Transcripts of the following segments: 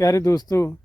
ਪਿਆਰੇ ਦੋਸਤੋ,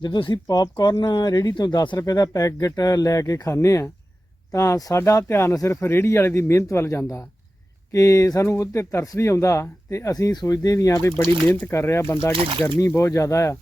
ਜਦੋਂ ਅਸੀਂ ਪੌਪਕਾਰਨ ਰੇੜੀ ਤੋਂ 10 ਰੁਪਏ ਦਾ ਪੈਕੇਟ ਲੈ ਕੇ ਖਾਂਦੇ ਆ ਤਾਂ ਸਾਡਾ ਧਿਆਨ ਸਿਰਫ ਰੇੜੀ ਵਾਲੇ ਦੀ ਮਿਹਨਤ ਵੱਲ ਜਾਂਦਾ। ਕਿ ਸਾਨੂੰ ਉਹਤੇ ਤਰਸ ਵੀ ਆਉਂਦਾ ਤੇ ਅਸੀਂ ਸੋਚਦੇ ਵੀ ਆ ਵੀ ਬੜੀ ਮਿਹਨਤ ਕਰ ਰਿਹਾ ਬੰਦਾ ਕਿ ਗਰਮੀ ਬਹੁਤ ਜ਼ਿਆਦਾ ਆ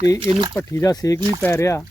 ਤੇ ਇਹਨੂੰ ਭੱਠੀ ਦਾ ਸੇਕ ਵੀ ਪੈ ਰਿਹਾ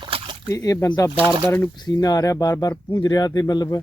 ਤੇ ਇਹ ਬੰਦਾ ਬਾਰ-ਬਾਰ ਇਹਨੂੰ ਪਸੀਨਾ ਆ ਰਿਹਾ, ਬਾਰ-ਬਾਰ ਪੂੰਝ ਰਿਹਾ ਤੇ ਮਤਲਬ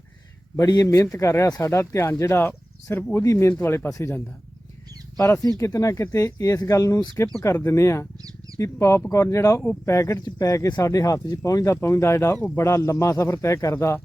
ਬੜੀ ਇਹ ਮਿਹਨਤ ਕਰ ਰਿਹਾ, ਸਾਡਾ ਧਿਆਨ ਜਿਹੜਾ ਸਿਰਫ ਉਹਦੀ ਮਿਹਨਤ ਵਾਲੇ ਪਾਸੇ ਜਾਂਦਾ। ਪਰ ਅਸੀਂ ਕਿਤੇ ਨਾ ਕਿਤੇ ਇਸ ਗੱਲ ਨੂੰ ਸਕਿਪ ਕਰ ਦਿੰਦੇ ਆ ਵੀ ਪੌਪਕਾਰਨ ਜਿਹੜਾ ਉਹ ਪੈਕਟ 'ਚ ਪੈ ਕੇ ਸਾਡੇ ਹੱਥ 'ਚ ਪਹੁੰਚਦਾ ਪਹੁੰਚਦਾ ਜਿਹੜਾ ਉਹ ਬੜਾ ਲੰਮਾ ਸਫ਼ਰ ਤੈਅ ਕਰਦਾ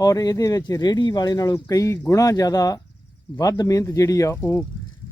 ਔਰ ਇਹਦੇ ਵਿੱਚ ਰੇੜੀ ਵਾਲੇ ਨਾਲੋਂ ਕਈ ਗੁਣਾ ਜ਼ਿਆਦਾ ਵੱਧ ਮਿਹਨਤ ਜਿਹੜੀ ਆ ਉਹ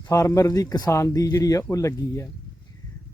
ਫਾਰਮਰ ਦੀ, ਕਿਸਾਨ ਦੀ ਜਿਹੜੀ ਆ ਉਹ ਲੱਗੀ ਆ।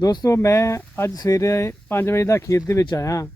ਦੋਸਤੋ, ਮੈਂ ਅੱਜ ਸਵੇਰੇ 5 ਵਜੇ ਦਾ ਖੇਤ ਦੇ ਵਿੱਚ ਆਇਆ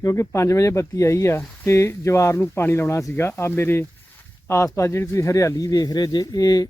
ਕਿਉਂਕਿ 5 ਵਜੇ ਬੱਤੀ ਆਈ ਆ ਤੇ ਜਵਾਰ ਨੂੰ ਪਾਣੀ ਲਾਉਣਾ ਸੀਗਾ। ਆ ਮੇਰੇ ਆਸ-ਪਾਸ ਜਿਹੜੀ ਤੁਸੀਂ ਹਰਿਆਲੀ ਵੇਖ ਰਹੇ ਜੇ, ਇਹ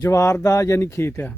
ਜਵਾਰ ਦਾ ਯਾਨੀ ਖੇਤ ਆ।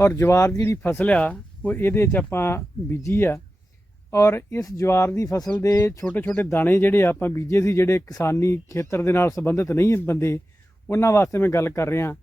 ਔਰ ਜਵਾਰ ਦੀ ਜਿਹੜੀ ਫਸਲ ਆ, ਉਹ ਇਹਦੇ 'ਚ ਆਪਾਂ ਬੀਜੀ ਆ। ਔਰ ਇਸ ਜਵਾਰ ਦੀ ਫਸਲ ਦੇ ਛੋਟੇ ਛੋਟੇ ਦਾਣੇ ਜਿਹੜੇ ਆਪਾਂ ਬੀਜੇ ਸੀ, ਜਿਹੜੇ ਕਿਸਾਨੀ ਖੇਤਰ ਦੇ ਨਾਲ ਸੰਬੰਧਿਤ ਨਹੀਂ ਬੰਦੇ, ਉਹਨਾਂ ਵਾਸਤੇ ਮੈਂ ਗੱਲ ਕਰ ਰਿਹਾ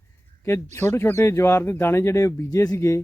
ਕਿ ਛੋਟੇ ਛੋਟੇ ਜਵਾਰ ਦੇ ਦਾਣੇ ਜਿਹੜੇ ਉਹ ਬੀਜੇ ਸੀਗੇ,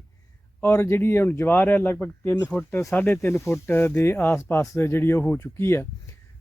ਔਰ ਜਿਹੜੀ ਹੁਣ ਜਵਾਰ ਹੈ ਲਗਭਗ 3 ਫੁੱਟ 3.5 ਫੁੱਟ ਦੇ ਆਸ-ਪਾਸ ਜਿਹੜੀ ਉਹ ਹੋ ਚੁੱਕੀ ਹੈ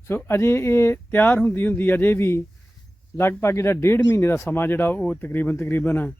ਸੋ ਅਜੇ ਇਹ ਤਿਆਰ ਹੁੰਦੀ ਹੁੰਦੀ ਅਜੇ ਵੀ ਲਗਭਗ ਜਿਹੜਾ ਡੇਢ ਮਹੀਨੇ ਦਾ ਸਮਾਂ ਜਿਹੜਾ ਉਹ ਤਕਰੀਬਨ ਤਕਰੀਬਨ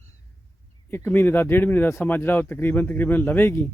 ਇੱਕ ਮਹੀਨੇ ਦਾ, ਡੇਢ ਮਹੀਨੇ ਦਾ ਸਮਾਂ ਜਿਹੜਾ ਉਹ ਤਕਰੀਬਨ ਤਕਰੀਬਨ ਲਵੇਗੀ।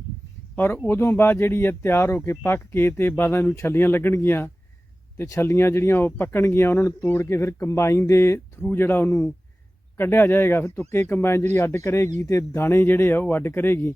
ਔਰ ਉਦੋਂ ਬਾਅਦ ਜਿਹੜੀ ਹੈ ਤਿਆਰ ਹੋ ਕੇ ਪੱਕ ਕੇ ਤੇ ਬਾਦਾਂ ਨੂੰ ਛੱਲੀਆਂ ਲੱਗਣਗੀਆਂ ਤੇ ਛੱਲੀਆਂ ਜਿਹੜੀਆਂ ਉਹ ਪੱਕਣਗੀਆਂ, ਉਹਨਾਂ ਨੂੰ ਤੋੜ ਕੇ ਫਿਰ ਕੰਬਾਈਨ ਦੇ ਥਰੂ ਜਿਹੜਾ ਉਹਨੂੰ ਕੱਢਿਆ ਜਾਏਗਾ, ਫਿਰ ਤੁੱਕੇ ਕੰਬਾਈਨ ਜਿਹੜੀ ਅੱਡ ਕਰੇਗੀ ਤੇ ਦਾਣੇ ਜਿਹੜੇ ਆ ਉਹ ਅੱਡ ਕਰੇਗੀ।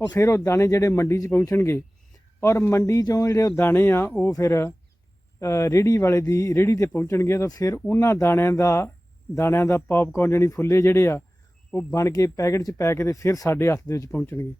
ਉਹ ਫਿਰ ਉਹ ਦਾਣੇ ਜਿਹੜੇ ਮੰਡੀ 'ਚ ਪਹੁੰਚਣਗੇ। ਔਰ ਮੰਡੀ 'ਚੋਂ ਜਿਹੜੇ ਉਹ ਦਾਣੇ ਆ, ਉਹ ਫਿਰ ਅ, ਰੇਹੜੀ ਵਾਲੇ ਦੀ ਰੇਹੜੀ ਤੇ ਪਹੁੰਚਣਗੇ ਤਾਂ ਫਿਰ ਉਹਨਾਂ ਦਾਣਿਆਂ ਦਾ ਦਾਣਿਆਂ ਦਾ ਪੌਪਕਾਰਨ ਜਿਹੜੀ ਫੁੱਲੇ ਜਿਹੜੇ ਆ ਉਹ ਬਣ ਕੇ ਪੈਕਟ 'ਚ ਪੈ ਕੇ ਤੇ ਫਿਰ ਸਾਡੇ ਹੱਥ ਦੇ ਵਿੱਚ ਪਹੁੰਚਣਗੇ।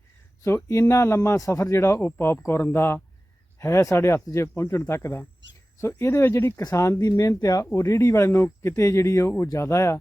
ਸੋ ਇੰਨਾ ਲੰਮਾ ਸਫ਼ਰ ਜਿਹੜਾ ਉਹ ਪੌਪਕਾਰਨ ਦਾ ਹੈ ਸਾਡੇ ਹੱਥ 'ਚ ਪਹੁੰਚਣ ਤੱਕ ਦਾ। ਸੋ ਇਹਦੇ ਵਿੱਚ ਜਿਹੜੀ ਕਿਸਾਨ ਦੀ ਮਿਹਨਤ ਆ ਉਹ ਰੇਹੜੀ ਵਾਲੇ ਨੂੰ ਕਿਤੇ ਜਿਹੜੀ ਆ ਉਹ ਜ਼ਿਆਦਾ ਆ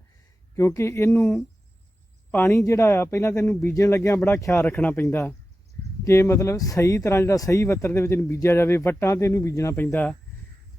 ਕਿਉਂਕਿ ਇਹਨੂੰ ਪਾਣੀ ਜਿਹੜਾ ਆ ਪਹਿਲਾਂ ਤੈਨੂੰ ਬੀਜਣ ਲੱਗਿਆਂ ਬੜਾ ਖਿਆਲ ਰੱਖਣਾ ਪੈਂਦਾ ਕਿ ਮਤਲਬ ਸਹੀ ਤਰ੍ਹਾਂ ਜਿਹੜਾ ਸਹੀ ਵੱਤਰ ਦੇ ਵਿੱਚ ਬੀਜਿਆ ਜਾਵੇ ਵੱਟਾਂ ਤੇ ਇਹਨੂੰ ਬੀਜਣਾ ਪੈਂਦਾ।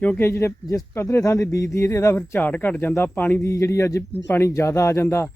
ਕਿਉਂਕਿ ਜਿਹੜੇ ਜਿਸ ਪੱਧਰੇ ਥਾਂ ਦੀ ਬੀਜਦੀ ਹੈ ਇਹਦਾ ਫਿਰ ਝਾੜ ਘਟ ਜਾਂਦਾ, ਪਾਣੀ ਦੀ ਜਿਹੜੀ ਅੱਜ ਪਾਣੀ ਜ਼ਿਆਦਾ ਆ ਜਾਂਦਾ,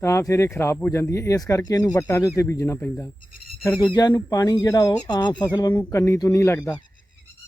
ਤਾਂ ਫਿਰ ਇਹ ਖਰਾਬ ਹੋ ਜਾਂਦੀ ਹੈ। ਇਸ ਕਰਕੇ ਇਹਨੂੰ ਵੱਟਾਂ ਦੇ ਉੱਤੇ ਬੀਜਣਾ ਪੈਂਦਾ। ਫਿਰ ਦੂਜਾ ਇਹਨੂੰ ਪਾਣੀ ਜਿਹੜਾ ਉਹ ਆਮ ਫਸਲ ਵਾਂਗੂ ਕੰਨੀ ਤੋਂ ਨਹੀਂ ਲੱਗਦਾ।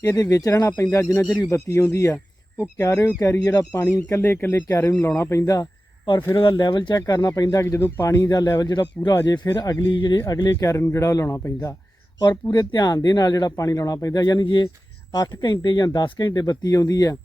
ਇਹਦੇ ਵਿੱਚ ਰਹਿਣਾ ਪੈਂਦਾ, ਜਿੰਨਾ ਚਿਰ ਵੀ ਬੱਤੀ ਆਉਂਦੀ ਆ, ਉਹ ਕਿਆਰੇ ਕਿਆਰੀ ਜਿਹੜਾ ਪਾਣੀ ਇਕੱਲੇ ਇਕੱਲੇ ਕਿਆਰੇ ਨੂੰ ਲਾਉਣਾ ਪੈਂਦਾ ਔਰ ਫਿਰ ਉਹਦਾ ਲੈਵਲ ਚੈੱਕ ਕਰਨਾ ਪੈਂਦਾ ਕਿ ਜਦੋਂ ਪਾਣੀ ਦਾ ਲੈਵਲ ਜਿਹੜਾ ਪੂਰਾ ਆ ਜਾਏ, ਫਿਰ ਅਗਲੀ ਜਿਹੜੇ ਅਗਲੇ ਕਿਆਰੇ ਨੂੰ ਜਿਹੜਾ ਉਹ ਲਾਉਣਾ ਪੈਂਦਾ। ਔਰ ਪੂਰੇ ਧਿਆਨ ਦੇ ਨਾਲ ਜਿਹੜਾ ਪਾਣੀ ਲਾਉਣਾ ਪੈਂਦਾ, ਯਾਨੀ ਜੇ 8 ਘੰਟੇ ਜਾਂ 10 ਘੰਟੇ ਬੱਤੀ ਆਉਂਦੀ ਹੈ,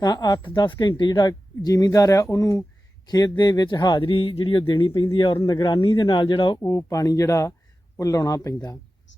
ਤਾਂ 8-10 ਘੰਟੇ ਜਿਹੜਾ ਜ਼ਿਮੀਂਦਾਰ ਆ ਉਹਨੂੰ ਖੇਤ ਦੇ ਵਿੱਚ ਹਾਜ਼ਰੀ ਜਿਹੜੀ ਉਹ ਦੇਣੀ ਪੈਂਦੀ ਹੈ ਔਰ ਨਿਗਰਾਨੀ ਦੇ ਨਾਲ ਜਿਹੜਾ ਉਹ ਪਾਣੀ ਜਿਹੜਾ ਉਹ ਲਾਉਣਾ ਪੈਂਦਾ।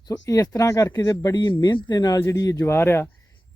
ਸੋ ਇਸ ਤਰ੍ਹਾਂ ਕਰਕੇ ਤੇ ਬੜੀ ਮਿਹਨਤ ਦੇ ਨਾਲ ਜਿਹੜੀ ਇਹ ਜਵਾਰ ਆ,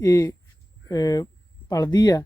ਇਹ ਪਲਦੀ ਆ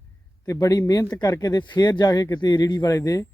ਤੇ ਬੜੀ ਮਿਹਨਤ ਕਰਕੇ ਤੇ ਫੇਰ ਜਾ ਕੇ ਕਿਤੇ ਰੇੜੀ ਵਾਲੇ ਦੇ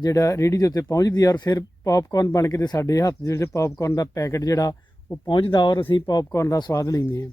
ਜਿਹੜਾ ਰੇੜੀ ਦੇ ਉੱਤੇ ਪਹੁੰਚਦੀ ਆ ਔਰ ਫਿਰ ਪੌਪਕਾਰਨ ਬਣ ਕੇ ਤੇ ਸਾਡੇ ਹੱਥ 'ਚ ਜਿਹੜੇ ਪੌਪਕਾਰਨ ਦਾ ਪੈਕੇਟ ਜਿਹੜਾ ਉਹ ਪਹੁੰਚਦਾ ਔਰ ਅਸੀਂ ਪੌਪਕਾਰਨ ਦਾ ਸਵਾਦ ਲੈਂਦੇ ਹਾਂ।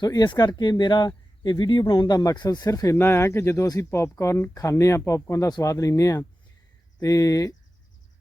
ਸੋ ਇਸ ਕਰਕੇ ਮੇਰਾ ਇਹ ਵੀਡੀਓ ਬਣਾਉਣ ਦਾ ਮਕਸਦ ਸਿਰਫ ਇੰਨਾ ਆ ਕਿ ਜਦੋਂ ਅਸੀਂ ਪੌਪਕਾਰਨ ਖਾਂਦੇ ਆ ਪੌਪਕਾਰਨ ਦਾ ਸਵਾਦ ਲੈਂਦੇ ਆ ਤੇ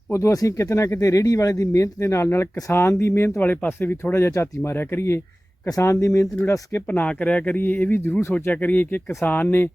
ਉਦੋਂ ਅਸੀਂ ਕਿਤੇ ਨਾ ਕਿਤੇ ਰੇੜੀ ਵਾਲੇ ਦੀ ਮਿਹਨਤ ਦੇ ਨਾਲ ਨਾਲ ਕਿਸਾਨ ਦੀ ਮਿਹਨਤ ਵਾਲੇ ਪਾਸੇ ਵੀ ਥੋੜਾ ਜਿਹਾ ਝਾਤੀ ਮਾਰਿਆ ਕਰੀਏ। ਕਿਸਾਨ ਦੀ ਮਿਹਨਤ ਨੂੰ ਜਿਹੜਾ ਸਕਿਪ ਨਾ ਕਰਿਆ ਕਰੀਏ ਇਹ ਵੀ ਜ਼ਰੂਰ ਸੋਚਿਆ ਕਰੀਏ ਕਿ ਕਿਸਾਨ ਨੇ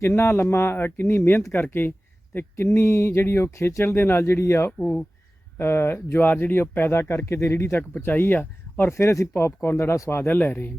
ਕਿੰਨਾ ਲੰਮਾ ਕਿੰਨੀ ਮਿਹਨਤ ਕਰਕੇ ਤੇ ਕਿੰਨੀ ਜਿਹੜੀ ਉਹ ਖੇਚਲ ਦੇ ਨਾਲ ਜਿਹੜੀ ਆ ਉਹ ਅ, ਜਵਾਰ ਜਿਹੜੀ ਉਹ ਪੈਦਾ ਕਰਕੇ ਤੇ ਰੇੜੀ ਤੱਕ ਪਹੁੰਚਾਈ ਆ ਔਰ ਫਿਰ ਅਸੀਂ ਪੌਪਕਾਰਨ ਦਾ ਜਿਹੜਾ ਸਵਾਦ ਹੈ ਲੈ ਰਹੇ ਹਾਂ।